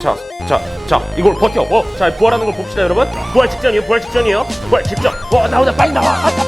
자, 자, 자, 이걸 버텨. 어, 자, 부활하는 걸 봅시다, 여러분. 부활 직전이에요, 부활 직전이에요. 부활 직전. 어, 나오자, 빨리 나와. 아, 다-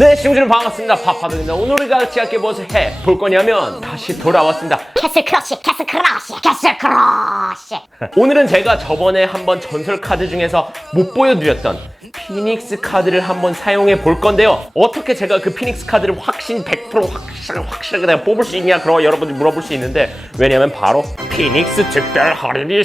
네, 시청자님 반갑습니다. 파파드입니다. 오늘 우리가 같이 함께 무엇을 해볼 거냐면 다시 돌아왔습니다. 캐슬 크러쉬, 캐슬 크러쉬, 캐슬 크러쉬. 오늘은 제가 저번에 한번 전설 카드 중에서 못 보여드렸던 피닉스 카드를 한번 사용해 볼 건데요. 어떻게 제가 그 피닉스 카드를 확신 100% 확실 확실하게 내가 뽑을 수 있냐 그런 여러분들이 물어볼 수 있는데 왜냐면 바로 피닉스 특별 할인이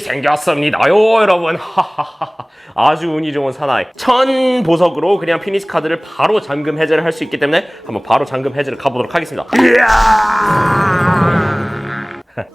생겼습니다요 여러분 하하하 아주 운이 좋은 사나이. 천 보석으로 그냥 피닉스 카드를 바로 잠금 해제를 할 수 있기 때문에 한번 바로 잠금 해제를 가보도록 하겠습니다.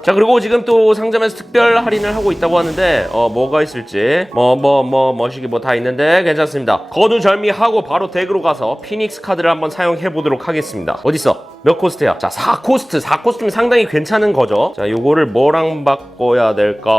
자 그리고 지금 또 상점에서 특별 할인을 하고 있다고 하는데 어 뭐가 있을지. 뭐 뭐 뭐 머시기 뭐 다 있는데 괜찮습니다. 거두절미하고 바로 덱으로 가서 피닉스 카드를 한번 사용해 보도록 하겠습니다. 어딨어? 몇 코스트야? 자 4코스트. 4코스트면 상당히 괜찮은 거죠. 자 요거를 뭐랑 바꿔야 될까?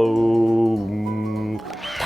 음...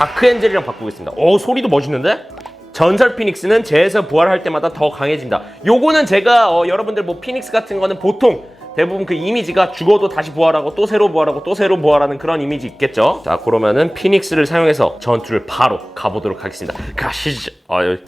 다크 엔젤이랑 바꾸겠습니다 오 소리도 멋있는데 전설 피닉스는 재에서 부활할 때마다 더 강해진다. 요거는 제가 어, 여러분들 뭐 피닉스 같은 거는 보통 대부분 그 이미지가 죽어도 다시 부활하고 또 새로 부활하고 또 새로 부활하는 그런 이미지 있겠죠. 자 그러면은 피닉스를 사용해서 전투를 바로 가보도록 하겠습니다. 가시죠. 아유.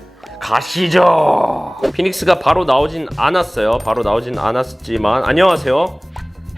가시죠. 피닉스가 바로 나오진 않았어요. 바로 나오진 않았지만 안녕하세요.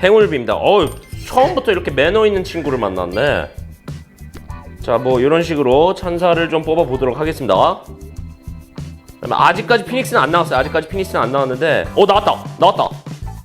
행울비입니다. 어우 처음부터 이렇게 매너 있는 친구를 만났네. 자, 뭐 이런 식으로 천사를 좀 뽑아 보도록 하겠습니다. 아직까지 피닉스는 안 나왔어요. 아직까지 피닉스는 안 나왔는데, 어 나왔다, 나왔다.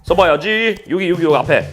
써봐야지. 여기 여기 여기 앞에.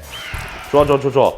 좋아, 좋아, 좋아, 좋아.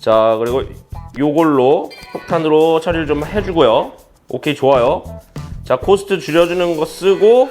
자, 그리고 요걸로 폭탄으로 처리를 좀 해주고요. 오케이, 좋아요. 자, 코스트 줄여주는 거 쓰고,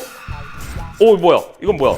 오 뭐야? 이건 뭐야?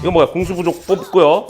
이건 뭐야? 공수 부족 뽑고요.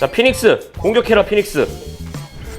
자, 피닉스 공격해라, 피닉스.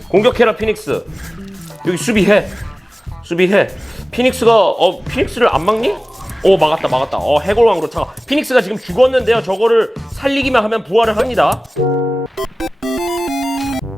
공격해라, 피닉스. 여기 수비해. 수비해. 피닉스가 어 피닉스를 안 막니? 오 막았다 막았다. 어 해골왕으로 차가 피닉스가 지금 죽었는데요. 저거를 살리기만 하면 부활을 합니다.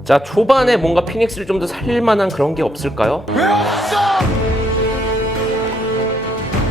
자 초반에 뭔가 피닉스를 좀 더 살릴 만한 그런 게 없을까요?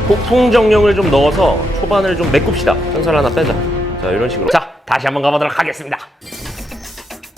폭풍 정령을 좀 넣어서 초반을 좀 메꿉시다. 전설 하나 빼자. 자 이런 식으로. 자 다시 한번 가보도록 하겠습니다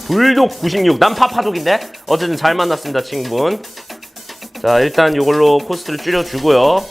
불독 96 난 파파독인데? 어쨌든 잘 만났습니다 친구분. 자 일단 이걸로 코스트를 줄여주고요.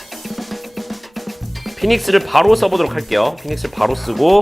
피닉스를 바로 써보도록 할게요. 피닉스를 바로 쓰고.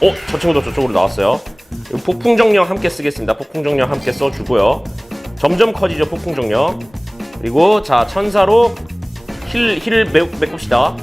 어? 저 친구도 저쪽으로 나왔어요. 폭풍정령 함께 쓰겠습니다. 폭풍정령 함께 써주고요. 점점 커지죠 폭풍정령. 그리고 자 천사로 힐, 힐을 매, 메꿉시다.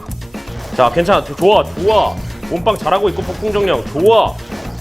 자 괜찮아. 좋아 좋아. 몸빵 잘하고 있고 폭풍정령. 좋아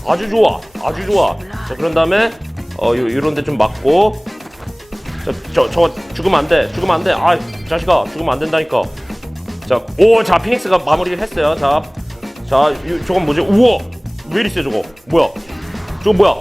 아주 좋아 아주 좋아. 자 그런 다음에 어 요, 요런 데 좀 맞고. 저저 저 죽으면 안돼 죽으면 안돼. 아 자식아 죽으면 안 된다니까. 자오자 피닉스가 마무리를 했어요. 자자 저건 뭐지? 우와! 왜 이리 세 저거? 뭐야? 저거 뭐야?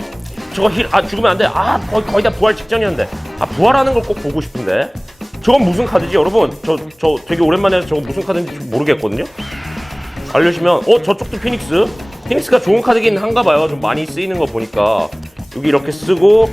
저거 힐 아 죽으면 안돼. 아 거의 거의 다 부활 직전이었는데. 아 부활하는 걸 꼭 보고 싶은데. 저건 무슨 카드지 여러분? 저 저 되게 오랜만에 저거 무슨 카드인지 좀 모르겠거든요? 알려주면 어 저쪽도 피닉스 피닉스가 좋은 카드긴 한가 봐요. 좀 많이 쓰이는 거 보니까. 여기 이렇게 쓰고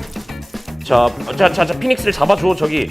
자 자 자 자, 피닉스를 잡아줘 저기.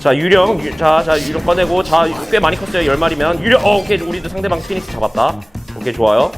자 유령 유, 자, 자 유령 꺼내고 자 꽤 많이 컸어요 열 마리면. 유령 어 오케이 우리도 상대방 피닉스 잡았다. 오케이 좋아요.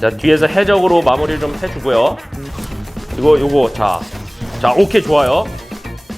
자 뒤에서 해적으로 마무리를 좀 해주고요. 이거 요거 자 자 오케이 좋아요.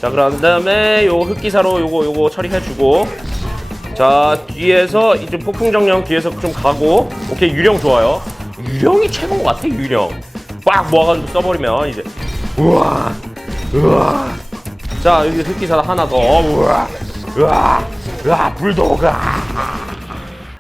자 그런 다음에 요 흑기사로 요거 요거 처리해주고 자 뒤에서 이좀 폭풍 정령 뒤에서 좀 가고. 오케이 유령 좋아요. 유령이 최고인 것 같아 유령. 꽉 모아가지고 써버리면 이제. 우와 우와. 자 여기 흑기사 하나 더. 우와 우와. 우와 불도가.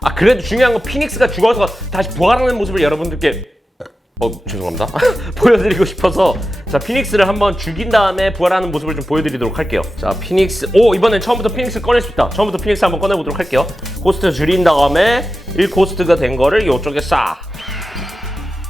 아 그래도 중요한 건 피닉스가 죽어서 다시 부활하는 모습을 여러분들께 어 죄송합니다. 보여드리고 싶어서 자 피닉스를 한번 죽인 다음에 부활하는 모습을 좀 보여드리도록 할게요. 자 피닉스 오 이번엔 처음부터 피닉스 꺼낼 수 있다. 처음부터 피닉스 한번 꺼내보도록 할게요. 코스트 줄인 다음에 1코스트가 된 거를 이쪽에 싹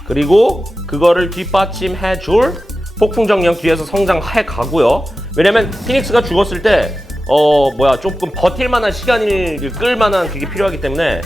그리고 그거를 뒷받침해 줄 폭풍정령 뒤에서 성장해 가고요. 왜냐면 피닉스가 죽었을 때 어 뭐야 조금 버틸 만한 시간을 끌 만한 그게 필요하기 때문에.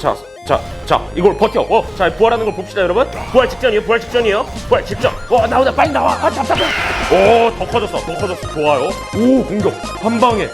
자, 자, 자, 이걸 버텨. 어, 자, 부활하는 걸 봅시다, 여러분. 부활 직전이에요, 부활 직전이에요. 부활 직전. 어, 나오자, 빨리 나와. 아, 답답해. 오, 더 커졌어, 더 커졌어. 좋아요. 오, 공격. 한 방에.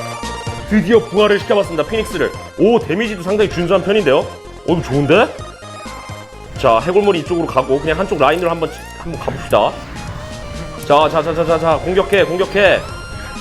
드디어 부활을 시켜봤습니다, 피닉스를. 오, 데미지도 상당히 준수한 편인데요. 어, 좋은데? 자 해골물이 이쪽으로 가고 그냥 한쪽 라인으로 한번 한번 가봅시다. 자, 자, 자, 자, 자, 자, 공격해, 공격해,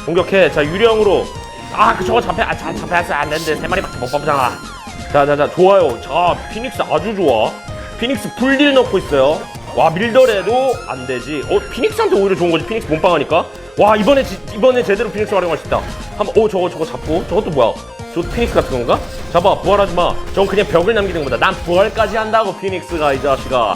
공격해. 자, 유령으로. 아, 그 저거 잡혀, 아, 자, 잡혀서 안 되는데 세 마리밖에 못 뽑잖아. 자, 자, 자, 좋아요. 자, 피닉스 아주 좋아. 피닉스 풀딜 넣고 있어요. 와, 밀더라도 안 되지. 어, 피닉스한테 오히려 좋은 거지. 피닉스 몸빵하니까. 와, 이번에 지- 이번에 제대로 피닉스 활용할 수 있다. 한번, 오, 저거 저거 잡고. 저것도 뭐야? 저 피닉스 같은 건가? 잡아, 부활하지 마. 저건 그냥 벽을 남기는 거다. 난 부활까지 한다고 피닉스가 이 자식아.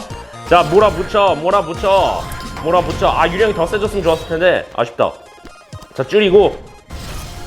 자, 몰아붙여, 몰아붙여. 몰아붙여. 아, 유령이 더 세졌으면 좋았을 텐데. 아쉽다. 자, 줄이고.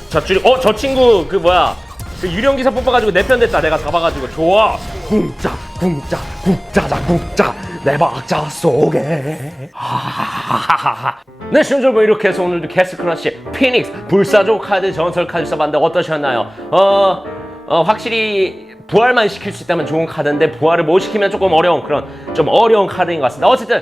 자, 줄이. 어, 저 친구, 그 뭐야. 그 유령 기사 뽑아가지고 내 편 됐다. 내가 잡아가지고. 좋아. 궁짜, 궁짜, 궁짜자, 궁짜. 내 박자 속에. 하하하하하. 네, 시청자 여러분. 이렇게 해서 오늘도 캐슬 크러쉬 피닉스 불사조 카드 전설 카드 써봤는데 어떠셨나요? 어, 어, 확실히 부활만 시킬 수 있다면 좋은 카드인데 부활을 못 시키면 조금 어려운 그런 좀 어려운 카드인 것 같습니다. 어쨌든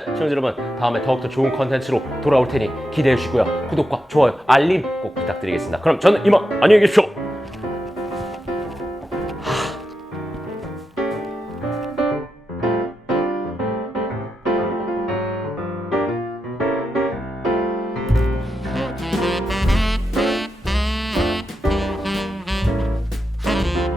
시청자 여러분 다음에 더욱더 좋은 컨텐츠로 돌아올 테니 기대해 주시고요. 구독과 좋아요, 알림 꼭 부탁드리겠습니다. 그럼 저는 이만 안녕히 계십시오.